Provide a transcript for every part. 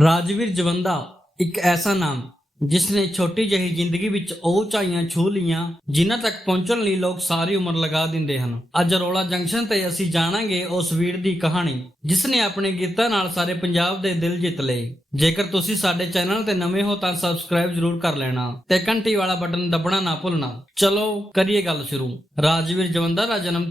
ਰਾਜਵੀਰ ਜਵੰਦਾ, ਇੱਕ ਐਸਾ ਨਾਮ ਜਿਸ ਨੇ ਛੋਟੀ ਜਿਹੀ ਜ਼ਿੰਦਗੀ ਵਿੱਚ ਉਹ ਉਚਾਈਆਂ ਛੂ ਲੀਆਂ ਜਿਨ੍ਹਾਂ ਤੱਕ ਪਹੁੰਚਣ ਲਈ ਲੋਕ ਸਾਰੀ ਉਮਰ ਲਗਾ ਦਿੰਦੇ ਹਨ। ਅੱਜ ਰੋਲਾ ਜੰਕਸ਼ਨ ਤੇ ਅਸੀਂ ਜਾਣਾਂਗੇ ਉਸ ਵੀਰ ਦੀ ਕਹਾਣੀ ਜਿਸ ਨੇ ਆਪਣੇ ਗੀਤਾਂ ਨਾਲ ਸਾਰੇ ਪੰਜਾਬ ਦੇ ਦਿਲ ਜਿੱਤ ਲਏ। ਜੇਕਰ ਤੁਸੀਂ ਸਾਡੇ ਚੈਨਲ ਤੇ ਨਵੇਂ ਹੋ ਤਾਂ ਸਬਸਕ੍ਰਾਈਬ ਜ਼ਰੂਰ ਕਰ ਲੈਣਾ ਤੇ ਘੰਟੀ ਵਾਲਾ ਬਟਨ ਦਬਣਾ ਨਾ ਭੁੱਲਣਾ। ਚਲੋ, ਕਰੀਏ ਗੱਲ ਸ਼ੁਰੂ। ਰਾਜਵੀਰ ਜਵੰਦਾ ਦਾ ਜਨਮ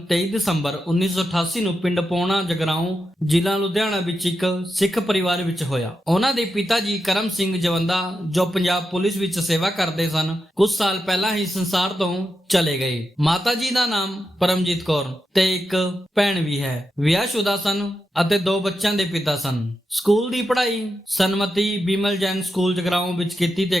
23 ਦਸੰਬਰ 1988 ਨੂੰ ਪਿੰਡ ਪੌਣਾ, ਜਗਰਾਉਂ, ਜ਼ਿਲ੍ਹਾ ਲੁਧਿਆਣਾ ਵਿੱਚ ਇੱਕ ਸਿੱਖ ਪਰਿਵਾਰ ਵਿੱਚ ਹੋਇਆ। ਉਹਨਾਂ ਦੇ ਪਿਤਾ ਜੀ ਕਰਮ ਸਿੰਘ ਜਵੰਦਾ, ਜੋ ਪੰਜਾਬ ਪੁਲਿਸ ਵਿੱਚ ਸੇਵਾ ਕਰਦੇ ਸਨ, ਕੁਝ ਸਾਲ ਪਹਿਲਾਂ ਹੀ ਸੰਸਾਰ ਤੋਂ ਚਲੇ ਗਏ। ਮਾਤਾ ਜੀ ਦਾ ਨਾਮ ਪਰਮਜੀਤ ਕੌਰ ਤੇ ਇੱਕ ਭੈਣ ਵੀ ਹੈ। ਵਿਆਹਸ਼ੁਦਾ ਸਨ ਅਤੇ ਦੋ ਬੱਚਿਆਂ ਦੇ ਪਿਤਾ ਸਨ। ਸਕੂਲ ਦੀ ਪੜ੍ਹਾਈ ਸਨਮਤੀ ਬਿਮਲ ਜੈਨ ਸਕੂਲ ਜਗਰਾਉਂ ਵਿੱਚ ਕੀਤੀ ਤੇ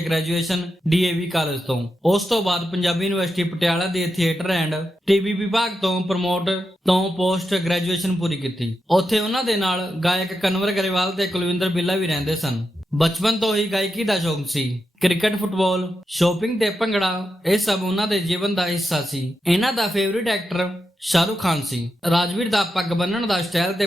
ਗ੍ਰੈਜੂਏਸ਼ਨ ਡੀਏਵੀ ਕਾਲਜ ਤੋਂ। ਉਸ ਤੋਂ ਬਾਅਦ ਪੰਜਾਬੀ ਯੂਨੀਵਰਸਿਟੀ ਪਟਿਆਲਾ ਦੇ ਥੀਏਟਰ ਐਂਡ ਟੀਵੀ ਵਿਭਾਗ ਤੋਂ ਪ੍ਰਮੋਟ ਤੋਂ ਪੋਸਟ ਗ੍ਰੈਜੂਏਸ਼ਨ ਪੂਰੀ ਕੀਤੀ। ਉੱਥੇ ਉਹਨਾਂ ਦੇ ਨਾਲ ਗਾਇਕ ਕਨਵਰ ਗਰੇਵਾਲ ਤੇ ਕੁਲਵਿੰਦਰ ਬਿੱਲਾ ਵੀ ਰਹਿੰਦੇ ਸਨ। ਬਚਪਨ ਤੋਂ ਹੀ ਗਾਇਕੀ ਦਾ ਸ਼ੌਂਕ ਸੀ। ਕ੍ਰਿਕਟ, ਫੁੱਟਬਾਲ ਸ਼ਾਪਿੰਗ ਤੇ ਭੰਗੜਾ, ਇਹ ਸਭ ਉਹਨਾਂ ਦੇ ਜੀਵਨ ਦਾ ਹਿੱਸਾ ਸੀ। ਇਹਨਾਂ ਦਾ ਫੇਵਰਿਟ ਐਕਟਰ ਸ਼ਾਹਰੁਖ ਖਾਨ ਸੀ। ਰਾਜਵੀਰ ਦਾ ਪੱਗ ਬੰਨਣ ਦਾ ਸਟਾਈਲ ਤੇ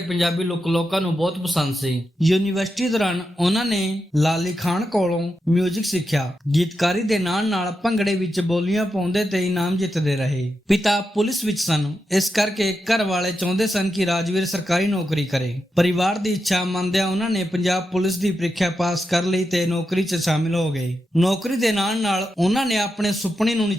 ਪੰਜਾਬੀ ਲੁੱਕ ਲੋਕਾਂ ਨੂੰ ਬਹੁਤ ਪਸੰਦ ਸੀ। ਯੂਨੀਵਰਸਿਟੀ ਦੌਰਾਨ ਉਹਨਾਂ ਨੇ ਲਾਲੀ ਖਾਨ ਕੋਲੋਂ 뮤직 ਸਿੱਖਿਆ। ਗੀਤਕਾਰੀ ਦੇ ਨਾਲ ਨਾਲ ਭੰਗੜੇ ਵਿੱਚ ਬੋਲੀਆਂ ਪਾਉਂਦੇ ਤੇ ਇਨਾਮ ਜਿੱਤਦੇ ਰਹੇ। ਪਿਤਾ ਪੁਲਿਸ ਵਿੱਚ ਸਨ। ਇਸ ਕਰਕੇ ਘਰ ਵਾਲੇ ਚਾਹੁੰਦੇ ਸਨ ਕਿ ਰਾਜਵੀਰ ਸਰਕਾਰੀ ਨੌਕਰੀ ਕਰੇ। ਪਰਿਵਾਰ ਦੀ ਇੱਛਾ ਮੰਨਦਿਆਂ ਉਹਨਾਂ ਨੇ ਪੰਜਾਬ ਪੁਲਿਸ ਦੀ ਪ੍ਰੀਖਿਆ ਪਾਸ ਕਰ ਲਈ ਤੇ ਨੌਕਰੀ 'ਚ ਸ਼ਾਮਿਲ ਹੋ ਗਏ। ਨੌਕਰੀ ਦੇ ਨਾਲ ਨਾਲ ਉਹਨਾਂ ਨੇ ਆਪਣੇ ਸੁਪਨੇ ਨੂੰ ਨਹੀਂ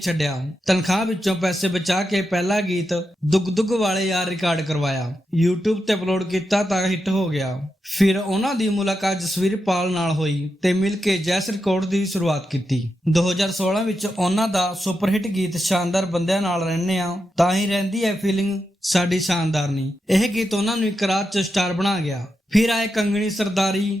ਛੱਡਿਆ। ਤਨਖਾਹ ਵਿੱਚੋਂ ਪੈਸੇ ਬਚਾ ਕੇ ਪਹਿਲਾ ਗੀਤ ਦੁੱਗ ਵਾਲੇ ਯਾਰ ਰਿਕਾਰਡ ਕਰਵਾਇਆ। YouTube ਤੇ ਅਪਲੋਡ ਕੀਤਾ ਤਾਂ ਹਿੱਟ ਹੋ ਗਿਆ। ਫਿਰ ਉਹਨਾਂ ਦੀ ਮੁਲਾਕਾਤ ਜਸਵੀਰ ਪਾਲ ਨਾਲ ਹੋਈ ਤੇ ਮਿਲ ਕੇ ਜੈਸ ਰਿਕਾਰਡ ਦੀ ਸ਼ੁਰੂਆਤ ਕੀਤੀ। 2016 ਵਿੱਚ ਉਹਨਾਂ ਦਾ ਸੁਪਰ ਹਿੱਟ ਗੀਤ ਸ਼ਾਨਦਾਰ ਬੰਦਿਆਂ ਨਾਲ ਰਹਿੰਦੇ ਆ, ਤਾਂ ਹੀ ਰਹਿੰਦੀ ਹੈ ਫੀਲਿੰਗ ਸਾਡੀ ਸ਼ਾਨਦਾਰ ਨਹੀਂ। ਇਹ ਗੀਤ ਉਹਨਾਂ ਨੂੰ ਇੱਕ ਰਾਤ ਚ ਸਟਾਰ ਬਣਾ ਗਿਆ। ਫਿਰ ਆਏ ਕੰਗਣੀ ਸਰਦਾਰੀ,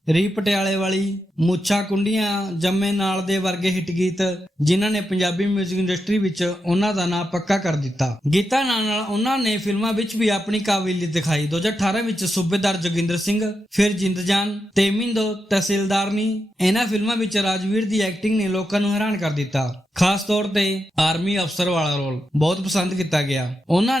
ਰੀ ਪਟਿਆਲੇ ਵਾਲੀ ਮੁੱਛਾਂ ਕੁੰਡੀਆਂ ਜੰਮੇ ਨਾਲ ਦੇ ਵਰਗੇ ਹਿੱਟ ਗੀਤ ਜਿਨ੍ਹਾਂ ਨੇ ਪੰਜਾਬੀ 뮤직 ਇੰਡਸਟਰੀ ਵਿੱਚ ਉਹਨਾਂ ਦਾ ਨਾਮ ਪੱਕਾ ਕਰ ਦਿੱਤਾ। ਗੀਤਾਂ ਨਾਲ ਨਾਲ ਉਹਨਾਂ ਨੇ ਫਿਲਮਾਂ ਵਿੱਚ ਵੀ ਆਪਣੀ ਕਾਬਲੀਅਤ ਦਿਖਾਈ। 2018 ਵਿੱਚ ਸੂਬੇਦਾਰ ਜੋਗਿੰਦਰ ਸਿੰਘ, ਫਿਰ ਜਿੰਦਜਾਨ ਤੇ ਮਿੰਦੋ ਤਹਿਸੀਲਦਾਰਨੀ, ਇਹਨਾਂ ਫਿਲਮਾਂ ਵਿੱਚ ਰਾਜਵੀਰ ਦੀ ਐਕਟਿੰਗ ਨੇ ਲੋਕਾਂ ਨੂੰ ਹੈਰਾਨ ਕਰ ਦਿੱਤਾ। ਖਾਸ ਤੌਰ ਤੇ ਆਰਮੀ ਅਫਸਰ ਵਾਲਾ ਰੋਲ ਬਹੁਤ ਪਸੰਦ ਕੀਤਾ ਗਿਆ। ਉਹਨਾਂ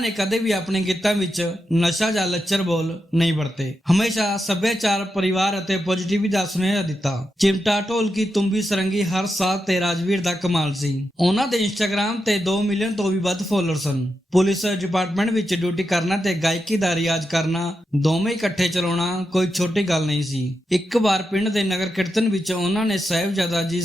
ਨੇ ਕਦੇ ਵੀ ਆਪਣੇ ਗੀਤਾਂ ਵਿੱਚ ਨਸ਼ਾ ਜਾਂ ਲੱਚਰ ਬੋਲ ਨਹੀਂ ਵਰਤੇ। ਹਮੇਸ਼ਾ ਸੱਭਿਆਚਾਰ, ਪਰਿਵਾਰ ਅਤੇ ਪੋਜ਼ਿਟਿਵਿਟੀ ਦਾ ਸੁਨੇਹਾ ਦਿੱਤਾ। ਚਿਮਟਾ ਢੋਲਕੀ ਤੁੰਬੀ ਸਰੰਗੀ ਹਰ ਸਾਲ ਤੇ ਰਾਜਵੀਰ ਦਾ ਕਮਾਲ ਸੀ। ਉਹਨਾਂ ਦੇ ਇੰਸਟਾਗ੍ਰam ਤੇ 2 ਮਿਲੀਅਨ ਤੋਂ ਵੀ ਵੱਧ ਫੋਲੋਅਰ ਸਨ। ਪੁਲਿਸ ਡਿਪਾਰਟਮੈਂਟ ਵਿੱਚ ਡਿਊਟੀ ਕਰਨਾ ਤੇ ਗਾਇਕੀ ਦਾ ਰਿਆਜ਼ ਕਰਨਾ ਦੋਵੇਂ ਇਕੱਠੇ ਚਲਾਉਣਾ ਕੋਈ ਛੋਟੀ ਗੱਲ ਨਹੀਂ ਸੀ। ਇੱਕ ਵਾਰ ਪਿੰਡ ਦੇ ਨਗਰ ਕੀਰਤਨ ਵਿੱਚ ਉਹਨਾਂ ਨੇ ਸਾਹਿਬਜ਼ਾਦਾ ਅਜੀਤ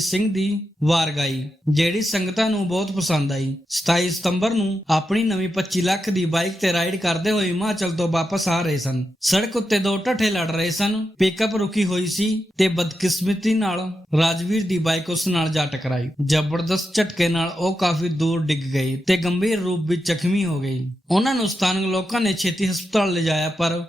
ਸਿੰਘ ਦੀ ਵਾਰ ਗਾਈ, ਜਿਹੜੀ ਸੰਗਤਾਂ ਨੂੰ ਬਹੁਤ ਪਸੰਦ ਆਈ। 27 ਸਤੰਬਰ ਨੂੰ ਆਪਣੀ ਨਵੀਂ 25 ਲੱਖ ਦੀ ਬਾਈਕ ਤੇ ਰਾਈਡ ਕਰਦੇ ਹੋਏ ਹਿਮਾਚਲ ਤੋਂ ਵਾਪਸ ਆ ਰਹੇ ਸਨ। ਸੜਕ ਉੱਤੇ ਦੋ ਢੱਠੇ ਲੜ ਰਹੇ ਸਨ, ਪਿਕਅਪ ਰੁਕੀ ਹੋਈ ਸੀ ਤੇ ਬਦਕਿਸਮਤੀ ਨਾਲ ਰਾਜਵੀਰ ਦੀ ਬਾਈਕ ਉਸ ਨਾਲ ਜਾ ਟਕਰਾਈ। ਜ਼ਬਰਦਸਤ ਝਟਕੇ ਨਾਲ ਉਹ ਕਾਫੀ ਦੂਰ ਡਿੱਗ ਗਈ ਤੇ ਗੰਭੀਰ ਰੂਪ ਵਿੱਚ ਜ਼ਖਮੀ ਹੋ ਗਈ। ਉਹਨਾਂ ਨੂੰ ਸਥਾਨਕ ਲੋਕਾਂ ਨੇ ਛੇਤੀ ਹਸਪਤਾਲ ਲਿਜਾਇਆ, ਪਰ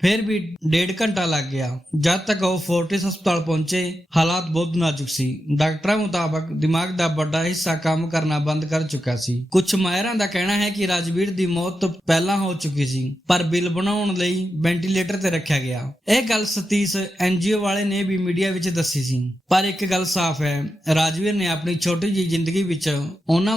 ਫਿਰ ਵੀ ਡੇਢ ਘੰਟਾ ਲੱਗ ਗਿਆ। ਜਦ ਤੱਕ ਉਹ ਫੋਰਟਿਸ ਹਸਪਤਾਲ ਪਹੁੰਚੇ, ਹਾਲਾਤ ਬਹੁਤ ਨਾਜ਼ੁਕ ਸੀ। ਡਾਕਟਰਾਂ ਮੁਤਾਬਕ ਦਿਮਾਗ ਦਾ ਵੱਡਾ ਹਿੱਸਾ ਕੰਮ ਕਰਨਾ ਬੰਦ ਕਰ ਚੁੱਕਾ ਸੀ। ਕੁਝ ਮਾਹਿਰਾਂ ਦਾ ਕਹਿਣਾ ਹੈ ਕਿ ਰਾਜਵੀਰ ਦੀ ਮੌਤ ਤੋਂ ਪਹਿਲਾਂ ਹੋ ਚੁੱਕੀ ਸੀ, ਪਰ ਬਿੱਲ ਬਣਾਉਣ ਲਈ ਵੈਂਟੀਲੇਟਰ ਤੇ ਰੱਖਿਆ ਗਿਆ। ਇਹ ਗੱਲ ਸਤੀਸ਼ ਐਨਜੀਓ ਵਾਲੇ ਨੇ ਵੀ ਮੀਡੀਆ ਵਿੱਚ ਦੱਸੀ ਸੀ। ਪਰ ਇੱਕ ਗੱਲ ਸਾਫ਼ ਹੈ, ਰਾਜਵੀਰ ਨੇ ਆਪਣੀ ਛੋਟੀ ਜਿਹੀ ਜ਼ਿੰਦਗੀ ਵਿੱਚ ਉਹਨਾਂ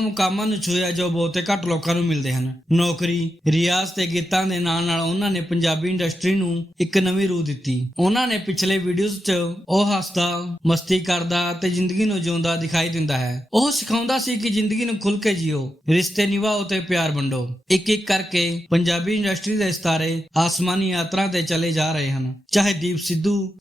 ਮੁਕਾਮਾਂ ਨੂੰ ਛੂਇਆ ਜੋ ਬਹੁਤੇ ਘੱਟ ਲੋਕਾਂ ਨੂੰ ਮਿਲਦੇ ਹਨ। ਨੌਕਰੀ, ਰਿਆਜ਼ ਤੇ ਗੀਤਾਂ ਦੇ ਨਾਲ ਨਾਲ ਉਹਨਾਂ ਨੇ ਪੰਜਾਬੀ ਇੰਡਸਟਰੀ ਨੂੰ ਇੱਕ ਨਵੀਂ ਰੂਹ ਦਿੱਤੀ। ਉਹਨਾਂ ਨੇ ਪਿਛਲੇ ਵੀਡੀਓਜ਼ 'ਚ ਉਹ ਹੱਸਦਾ, ਮਸਤੀ ਕਰਦਾ ਤੇ ਜ਼ਿੰਦਗੀ ਨੂੰ ਜਿਉਂਦਾ ਦਿਖਾਈ ਦਿੰਦਾ ਹੈ। ਉਹ ਸਿਖਾਉਂਦਾ ਸੀ ਕਿ ਜ਼ਿੰਦਗੀ ਨੂੰ ਖੁੱਲ ਕੇ ਜੀਓ, ਰਿਸ਼ਤੇ ਨਿਭਾਓ ਤੇ ਪਿਆਰ ਵੰਡੋ। ਇੱਕ ਇੱਕ ਕਰਕੇ ਪੰਜਾਬੀ ਇੰਡਸਟਰੀ ਦੇ ਸਿਤਾਰੇ ਆਸਮਾਨੀ ਯਾਤਰਾ ਤੇ ਚਲੇ ਜਾ ਰਹੇ ਹਨ। ਚਾਹੇ ਦੀਪ ਸਿੱਧੂ,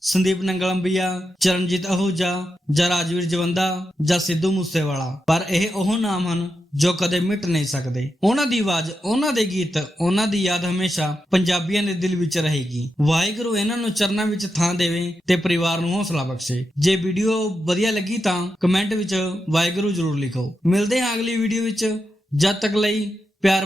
ਸੰਦੀਪ ਨੰਗਲੰਬੀਆ, ਚਰਨਜੀਤ ਅਹੂਜਾ ਜਾਂ ਰਾਜਵੀਰ ਜਵੰਦਾ ਜਾਂ ਸਿੱਧੂ ਮੂਸੇਵਾਲਾ। ਪਰ ਇਹ ਉਹ ਨਾਮ ਹਨ ਜੋ ਕਦੇ ਮਿਟ ਨਹੀਂ ਸਕਦੇ। ਉਹਨਾਂ ਦੀ ਆਵਾਜ਼, ਉਹਨਾਂ ਦੇ ਗੀਤ, ਉਹਨਾਂ ਦੀ ਯਾਦ ਹਮੇਸ਼ਾ ਪੰਜਾਬੀਆਂ ਦੇ ਦਿਲ ਵਿੱਚ ਰਹੇਗੀ। ਵਾਹਿਗੁਰੂ ਇਹਨਾਂ ਨੂੰ ਚਰਨਾਂ ਵਿੱਚ ਥਾਂ ਦੇਵੇ ਤੇ ਪਰਿਵਾਰ ਨੂੰ ਹੌਸਲਾ ਬਖਸ਼ੇ। ਜੇ ਵੀਡੀਓ ਵਧੀਆ ਲੱਗੀ ਤਾਂ ਕਮੈਂਟ ਵਿੱਚ ਵਾਹਿਗੁਰੂ ਜ਼ਰੂਰ ਲਿਖੋ। ਮਿਲਦੇ ਹਾਂ ਅਗਲੀ ਵੀਡੀਓ ਵਿੱਚ। ਜਦ ਤੱਕ ਲਈ ਪਿਆਰ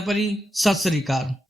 ਭਰੀ ਸਤਿ ਸ੍ਰੀ ਅਕਾਲ।